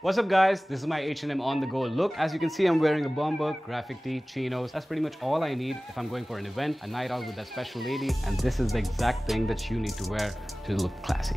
What's up guys? This is my H&M on the go look. As you can see, I'm wearing a bomber, graphic tee, chinos. That's pretty much all I need if I'm going for an event, a night out with that special lady. And this is the exact thing that you need to wear to look classy.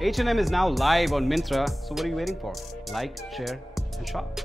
H&M is now live on Myntra, so what are you waiting for? Like, share, and shop.